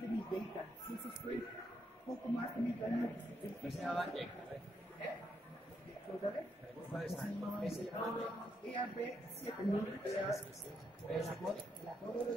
data. Si eso fue poco más de mil años. No se llamaba Jack, ¿vale? ¿Otra vez? Se llamaba Jack. EAB7000. ¿Ves el código? El apodo de.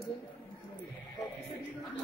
¿Por qué se no es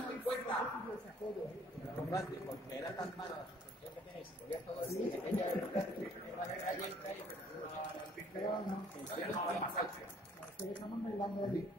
los apodos? Combate, porque era tan la suspensión que tenéis, volvías todo época, que va de galleta y Pero no, funciona muy fácil. ustedes estamos bailando ahí.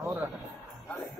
Ahora. Dale.